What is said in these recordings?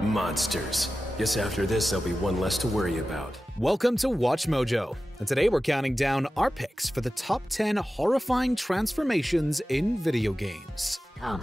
Monsters. Guess after this, there'll be one less to worry about. Welcome to Watch Mojo, and today we're counting down our picks for the top 10 horrifying transformations in video games. Come.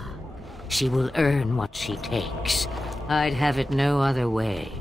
She will earn what she takes. I'd have it no other way.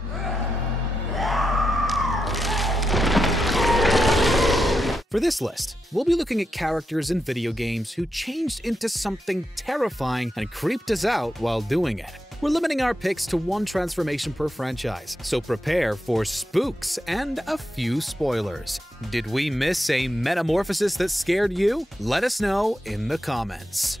This list, we'll be looking at characters in video games who changed into something terrifying and creeped us out while doing it. We're limiting our picks to one transformation per franchise, so prepare for spooks and a few spoilers. Did we miss a metamorphosis that scared you? Let us know in the comments.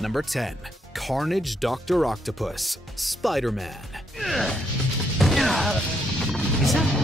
Number 10. Carnage Dr. Octopus, Spider Man. Is that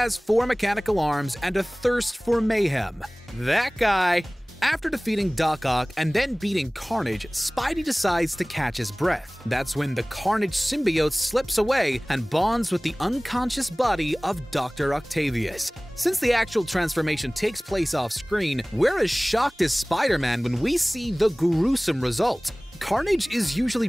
has four mechanical arms and a thirst for mayhem? That guy. After defeating Doc Ock and then beating Carnage, Spidey decides to catch his breath. That's when the Carnage symbiote slips away and bonds with the unconscious body of Dr. Octavius. Since the actual transformation takes place off screen, we're as shocked as Spider Man when we see the gruesome result. Carnage is usually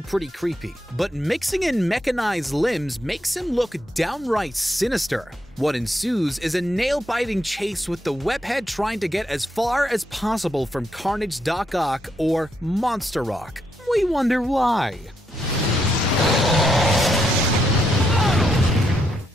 pretty creepy, but mixing in mechanized limbs makes him look downright sinister. What ensues is a nail-biting chase with the webhead trying to get as far as possible from Carnage Doc Ock or Monster Rock. We wonder why.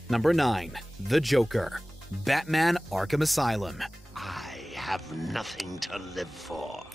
Number 9. The Joker. Batman Arkham Asylum. I have nothing to live for.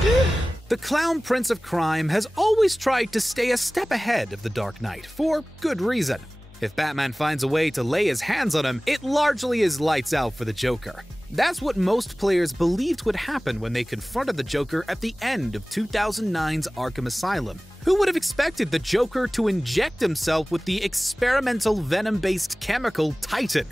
The Clown Prince of Crime has always tried to stay a step ahead of the Dark Knight, for good reason. If Batman finds a way to lay his hands on him, it largely is lights out for the Joker. That's what most players believed would happen when they confronted the Joker at the end of 2009's Arkham Asylum. Who would have expected the Joker to inject himself with the experimental venom based chemical Titan?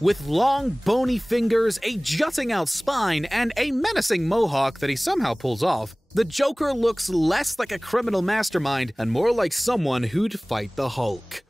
With long, bony fingers, a jutting out spine, and a menacing mohawk that he somehow pulls off, the Joker looks less like a criminal mastermind and more like someone who'd fight the Hulk.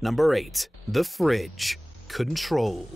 Number 8. The Fridge. Control.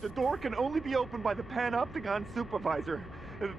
The door can only be opened by the Panopticon supervisor.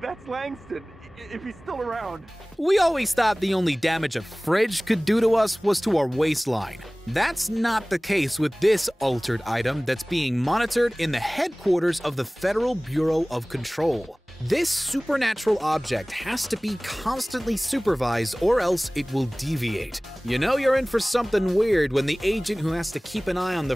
That's Langston, if he's still around. We always thought the only damage a fridge could do to us was to our waistline. That's not the case with this altered item that's being monitored in the headquarters of the Federal Bureau of Control. This supernatural object has to be constantly supervised or else it will deviate. You know you're in for something weird when the agent who has to keep an eye on the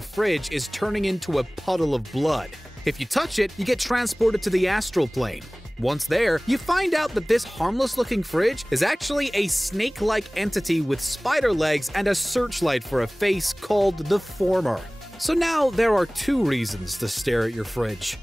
fridge is turning into a puddle of blood. If you touch it, you get transported to the astral plane. Once there, you find out that this harmless looking fridge is actually a snake like entity with spider legs and a searchlight for a face called the Former. So now there are two reasons to stare at your fridge.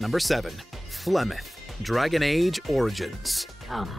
Number 7. Flemeth, Dragon Age Origins. Come.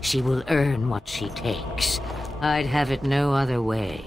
She will earn what she takes. I'd have it no other way.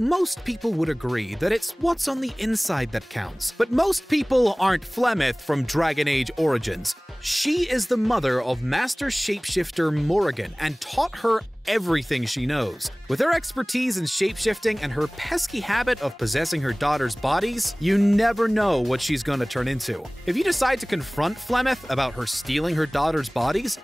Most people would agree that it's what's on the inside that counts, but most people aren't Flemeth from Dragon Age Origins. She is the mother of Master Shapeshifter Morrigan and taught her everything she knows. With her expertise in shapeshifting and her pesky habit of possessing her daughter's bodies, you never know what she's going to turn into. If you decide to confront Flemeth about her stealing her daughter's bodies,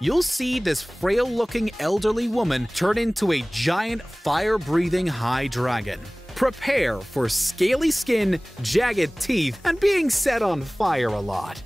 you'll see this frail looking elderly woman turn into a giant fire breathing high dragon. Prepare for scaly skin, jagged teeth, and being set on fire a lot.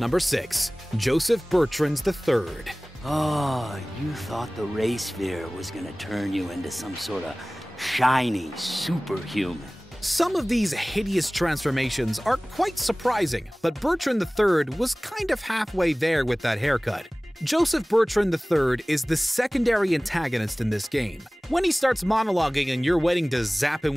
Number 6. Joseph Bertrands III. Oh, ah, you thought the ray sphere was gonna turn you into some sort of shiny superhuman. Some of these hideous transformations are quite surprising, but Bertrand III was kind of halfway there with that haircut. Joseph Bertrand III is the secondary antagonist in this game. When he starts monologuing and you're waiting to zap him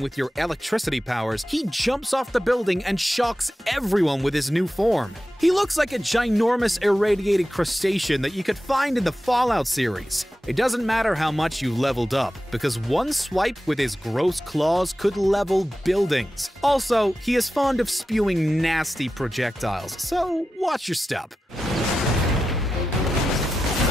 with your electricity powers, he jumps off the building and shocks everyone with his new form. He looks like a ginormous irradiated crustacean that you could find in the Fallout series. It doesn't matter how much you leveled up, because one swipe with his gross claws could level buildings. Also, he is fond of spewing nasty projectiles, so watch your step.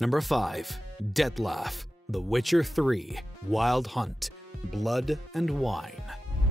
Number 5. Dettlaff, The Witcher 3, Wild Hunt, Blood and Wine.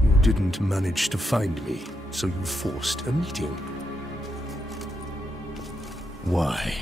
You didn't manage to find me, so you forced a meeting. Why?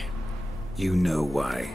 You know why.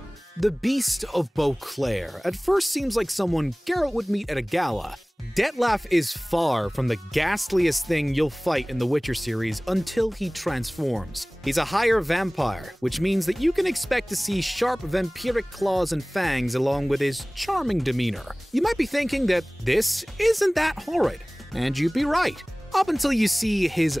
The Beast of Beauclair at first seems like someone Geralt would meet at a gala. Dettlaff is far from the ghastliest thing you'll fight in the Witcher series until he transforms. He's a higher vampire, which means that you can expect to see sharp vampiric claws and fangs along with his charming demeanor. You might be thinking that this isn't that horrid, and you'd be right, up until you see his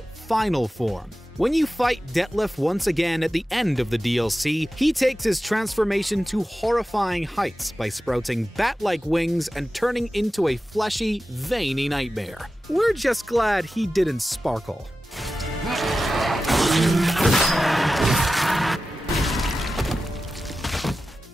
final form. When you fight Dettlaff once again at the end of the DLC, he takes his transformation to horrifying heights by sprouting bat-like wings and turning into a fleshy, veiny nightmare. We're just glad he didn't sparkle.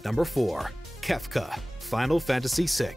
Number 4. Kefka, Final Fantasy VI.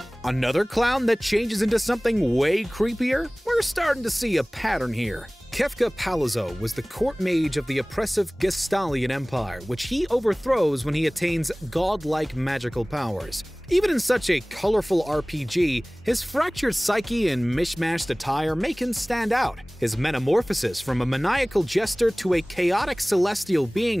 Another clown that changes into something way creepier? We're starting to see a pattern here. Kefka Palazzo was the court mage of the oppressive Gestahlian Empire, which he overthrows when he attains godlike magical powers. Even in such a colorful RPG, his fractured psyche and mishmashed attire make him stand out. His metamorphosis from a maniacal jester to a chaotic celestial being,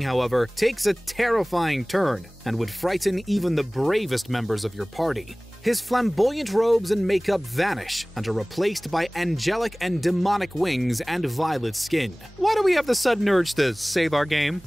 however, takes a terrifying turn and would frighten even the bravest members of your party. His flamboyant robes and makeup vanish and are replaced by angelic and demonic wings and violet skin. Why do we have the sudden urge to save our game?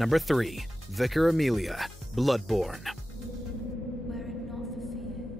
Number 3. Vicar Amelia, Bloodborne. Were it not for fear,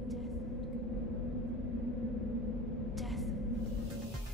death.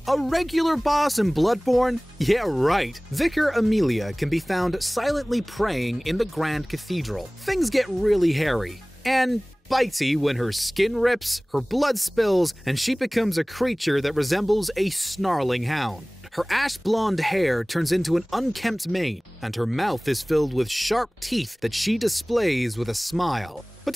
Death. A regular boss in Bloodborne? Yeah, right. Vicar Amelia can be found silently praying in the Grand Cathedral. Things get really hairy. And bitey when her skin rips, her blood spills, and she becomes a creature that resembles a snarling hound. Her ash blonde hair turns into an unkempt mane, and her mouth is filled with sharp teeth that she displays with a smile. But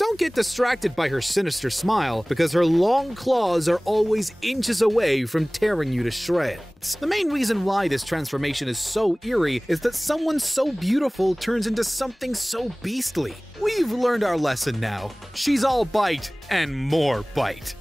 don't get distracted by her sinister smile, because her long claws are always inches away from tearing you to shreds. The main reason why this transformation is so eerie is that someone so beautiful turns into something so beastly. We've learned our lesson now. She's all bite and more bite.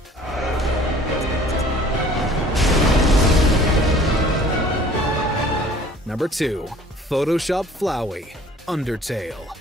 Number 2. Photoshop Flowey, Undertale.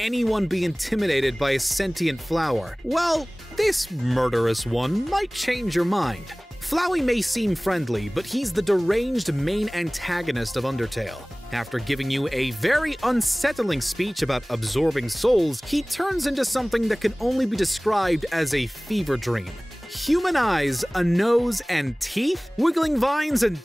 Anyone be intimidated by a sentient flower? Well, this murderous one might change your mind. Flowey may seem friendly, but he's the deranged main antagonist of Undertale. After giving you a very unsettling speech about absorbing souls, he turns into something that can only be described as a fever dream. Human eyes, a nose and teeth, wiggling vines and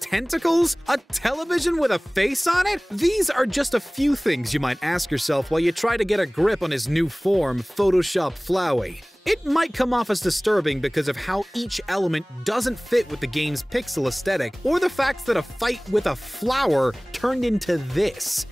tentacles, a television with a face on it? These are just a few things you might ask yourself while you try to get a grip on his new form, Photoshop Flowey. It might come off as disturbing because of how each element doesn't fit with the game's pixel aesthetic, or the fact that a fight with a flower turned into this.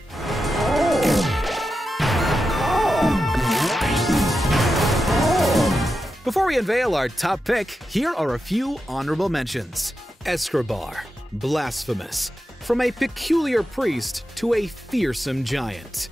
Before we unveil our top pick, here are a few honorable mentions. Escribar, blasphemous. From a peculiar priest to a fearsome giant.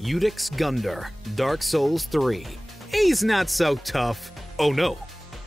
Iudex Gundyr, Dark Souls 3. He's not so tough. Oh no.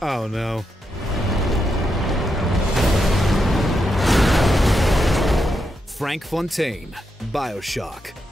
Oh no. Frank Fontaine, Bioshock.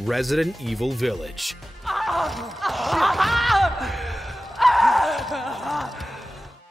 Resident Evil Village.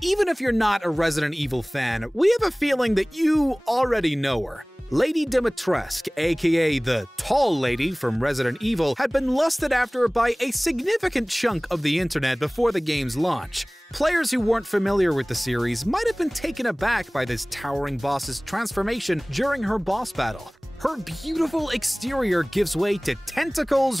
Even if you're not a Resident Evil fan, we have a feeling that you already know her. Lady Dimitrescu, aka the tall lady from Resident Evil, had been lusted after by a significant chunk of the internet before the game's launch. Players who weren't familiar with the series might have been taken aback by this towering boss's transformation during her boss battle. Her beautiful exterior gives way to tentacles,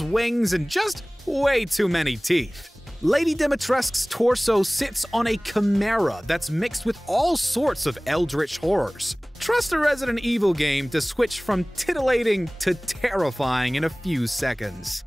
wings, and just way too many teeth. Lady Dimitrescu's torso sits on a chimera that's mixed with all sorts of eldritch horrors. Trust a Resident Evil game to switch from titillating to terrifying in a few seconds.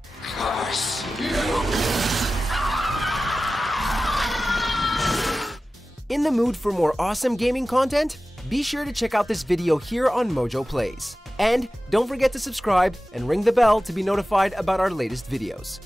In the mood for more awesome gaming content? Be sure to check out this video here on Mojo Plays. And don't forget to subscribe and ring the bell to be notified about our latest videos.